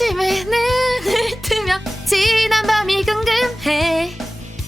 아침에 눈을 뜨며 지난 밤이 궁금해.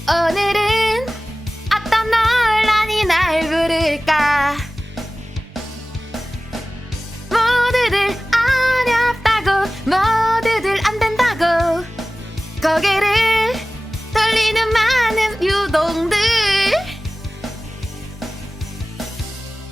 오늘은 어떤 논란이 날 부를까? 모두들 어렵다고 모두들 안 된다고. 고개를 돌리는 많은 유동들.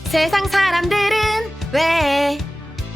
세상 사람들은 왜,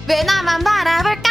왜 나만 바라볼까?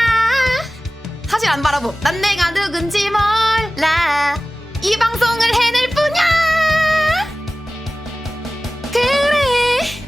사실 안 바라보. 난 내가 누군지 몰라. 이 방송을 해낼 뿐이야. 그래.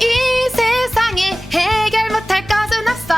이 세상에 해결 못할 것은 없어.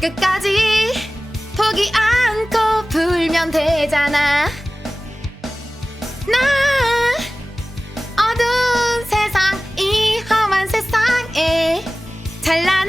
끝까지 포기 않고 불면 되잖아. 나 어두운 세상 이 험한 세상에 찬란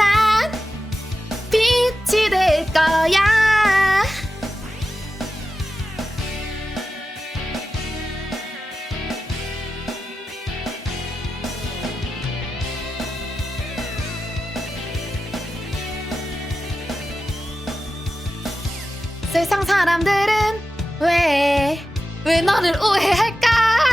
세상 사람들은 왜, 왜 너를 오해할까?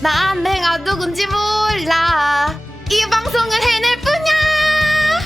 난 내가 누군지 몰라. 이 방송을 해낼 뿐이야.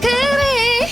그래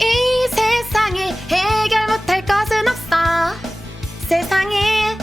이 세상에 해결 못할 것은 없어. 세상에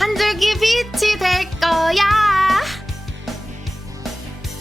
한 줄기 빛이 될 거야.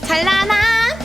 찬란한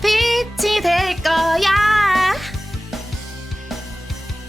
빛이 될 거야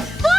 Woo!